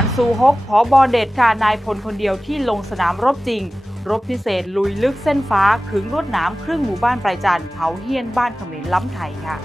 ารซูฮกผอบอเด็ดค่ะนายพลคนเดียวที่ลงสนามรบจริง รบพิเศษลุยลึกเส้นฟ้า ขึงลวดหนามครึ่งหมู่บ้านปลายจันเผาเฮี้ยนบ้านเขมรล้ำไทยค่ะ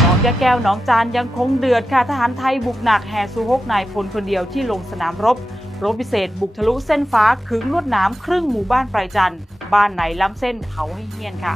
หนองยาแก้วหนองจานยังคงเดือดค่ะทหารไทยบุกหนักแห่ซูฮกนายพลคนเดียวที่ลงสนามรบ รบพิเศษบุกทะลุเส้นฟ้าขึงลวดหนามครึ่งหมู่บ้านปลายจันบ้านไหนล้ำเส้นเผาให้เฮี้ยนค่ะ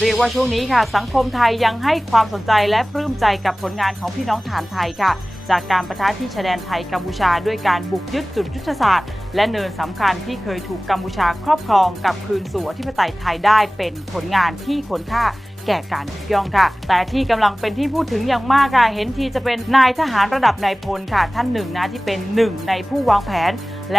เรียกว่าช่วงนี้ค่ะ สังคมไทยยังให้ความสนใจและปลื้มใจกับผลงานของพี่น้องฐานไทยค่ะ จากการประทะที่ชายแดนไทยกัมพูชา ด้วยการบุกยึดจุดยุทธศาสตร์ และเนินสำคัญที่เคยถูกกัมพูชาครอบครองกับคืนสู่อธิปไตยไทยได้เป็นผลงานที่ควรค่าแก่การยกย่องค่ะ แต่ที่กำลังเป็นที่พูดถึงอย่างมากค่ะ เห็นทีจะเป็นนายทหารระดับนายพลค่ะ ท่านหนึ่งนะที่เป็นหนึ่งในผู้วางแผน แล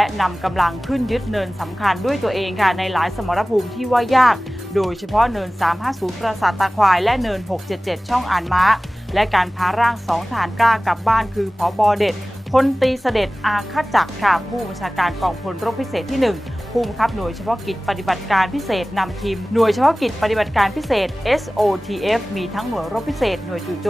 ะนำกำลังขึ้นยึดเนินสำคัญด้วยตัวเองค่ะ ในหลายสมรภูมิที่ว่ายาก โดยเฉพาะเนิน 350 ปราสาทตาควาย และเนิน 677 ช่องอ่านม้า และการพาร่างสองทหารกล้ากลับบ้านคือผอบอเด็ดพลตีเสด็จอาคาจักรค่ะผู้บัญชาการกองพลรบพิเศษที่ 1ผู้บังคับหน่วยเฉพาะกิจปฏิบัติการพิเศษนำทีมหน่วยเฉพาะกิจปฏิบัติการพิเศษ SOTF มีทั้งหน่วยรบพิเศษหน่วยจู่โจ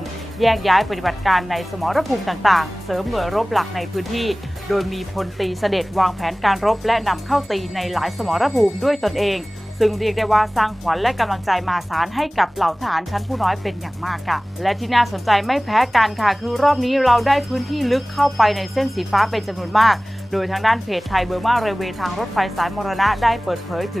ม แยกย้ายปฏิบัติการในสมรภูมิต่างๆ เสริมหน่วยรบหลักในพื้นที่ โดยมีพลตีเสด็จวางแผนการรบและนำเข้าตีในหลายสมรภูมิด้วยตนเอง ซึ่งเรียกได้ว่าสร้างขวัญและกำลังใจมาสารให้กับเหล่าทหารชั้นผู้น้อยเป็นอย่างมากค่ะ และที่น่าสนใจไม่แพ้กันค่ะ คือรอบนี้เราได้พื้นที่ลึกเข้าไปในเส้นสีฟ้าเป็นจำนวนมาก โดยทางด้านเพจไทยเบอร์มาเรเวทางรถไฟสายมรณะได้เปิดเผยถึ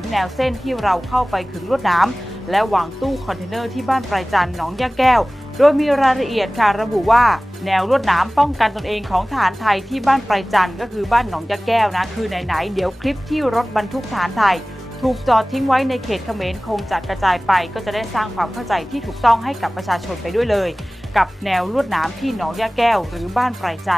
งแนวเส้นที่เราเข้าไปขึงลวดน้ำและวางตู้คอนเทนเนอร์ที่บ้านปลายจันหนองยาแก้วโดยมีรายละเอียดค่ะระบุว่า แนวลวดหนามป้องกันตนเองของทหารไทยที่บ้านปลายจันก็คือบ้านหนองยาแก้วนะ คือไหนๆเดี๋ยวคลิปที่รถบรรทุกทหารไทย ถูกจอดทิ้งไว้ในเขตเขมรคงจะกระจายไป ก็จะได้สร้างความเข้าใจที่ถูกต้องให้กับประชาชนไปด้วยเลย กับแนวลวดหนามที่หนองยาแก้ว หรือบ้านไพรจั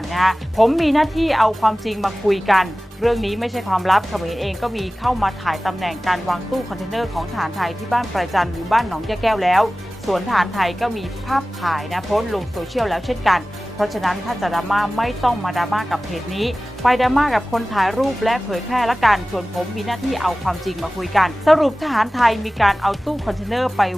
นทร์นะฮะผมมีหน้าที่เอาความจริงมาคุยกัน เรื่องนี้ไม่ใช่ความลับเขมรเองก็มีเข้ามาถ่ายตำแหน่งการวางตู้คอนเทนเนอร์ของฐานไทยที่บ้านไพรจันทร์หรือบ้านหนองยาแก้วแล้วส่วนฐานไทยก็มีภาพถ่ายนะโพสต์ลงโซเชียลแล้วเช่นกัน ราะฉะนั้นถ้าจะดราม่าไม่ต้องมาดราม่ากับเพจนี้ ไปดราม่ากับคนถ่ายรูปและเผยแพร่ละกัน ส่วนผมมีหน้าที่เอาความจริงมาคุยกัน สรุปทหารไทยมีการเอาตู้คอนเทนเนอร์ไป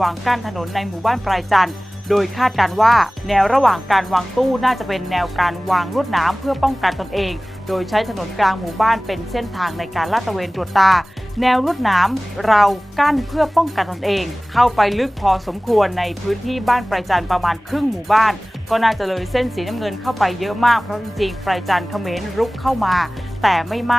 วางกั้นถนนในหมู่บ้านปลายจันทร์โดยคาดการณ์ว่าแนวระหว่างการวางตู้น่าจะเป็นแนวการวางลวดหนามเพื่อป้องกันตนเอง โดยใช้ถนนกลางหมู่บ้านเป็นเส้นทางในการลาดตระเวนตรวจตา แนวลวดหนามเรากั้นเพื่อป้องกันตนเอง เข้าไปลึกพอสมควรในพื้นที่บ้านปลายจันทร์ประมาณครึ่งหมู่บ้าน ก็น่าจะเลยเส้นสีน้ำเงินเข้าไปเยอะมากเพราะจริงๆปลายจันทร์เขมรรุกเข้ามา แต่ไม่ม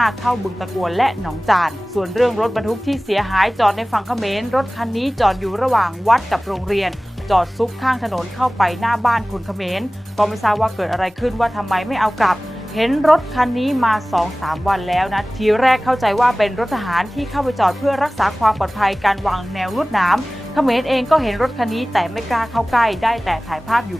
ากเท่าบึงตะกวนและหนองจาน ส่วนเรื่องรถบรรทุกที่เสียหายจอดในฝั่งเขมรรถคันนี้จอดอยู่ระหว่างวัดกับโรงเรียนจอดซุกข้างถนนเข้าไปหน้าบ้านคนเขมรก็ไม่ทราบว่าเกิดอะไรขึ้นว่าทำไมไม่เอากลับ เห็นรถคันนี้มา 2-3 วันแล้วนะ ทีแรกเข้าใจว่าเป็นรถทหารที่เข้าไปจอดเพื่อรักษาความปลอดภัยการวางแนวลวดหนามเขมรเองก็เห็นรถคันนี้แต่ไม่กล้าเข้าใกล้ ได้แต่ถ่ายภาพอยู่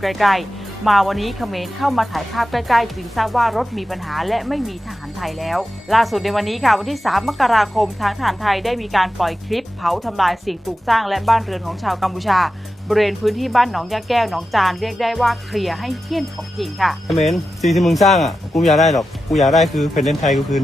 ไกลๆ มาวันนี้เขมรเข้ามาถ่ายภาพใกล้ๆ จึงทราบว่ารถมีปัญหาและไม่มีทหารไทยแล้ว ล่าสุดในวันนี้ค่ะวันที่ 3 มกราคมทางทหารไทยได้มีการปล่อยคลิป เผาทำลายสิ่งปลูกสร้างและบ้านเรือนของชาวกัมพูชาบริเวณพื้นที่บ้านหนองยาแก้วหนองจานเรียกได้ว่าเคลียร์ให้เที่ยนของจริงค่ะเขมรสิ่งที่มึงสร้างอะกูอยากได้หรอกกูอยากได้คือแผ่นดินไทยกูคืน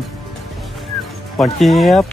หวานเจี๊ยบ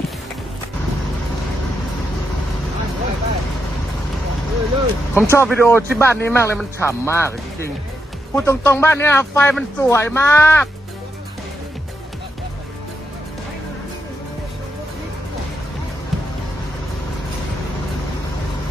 ผมชอบวิดีโอที่บ้านนี้มากเลยมันฉ่ำมากจริงๆพูดตรงๆบ้านนี้ยไฟมันสวยมาก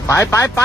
ไปไปไป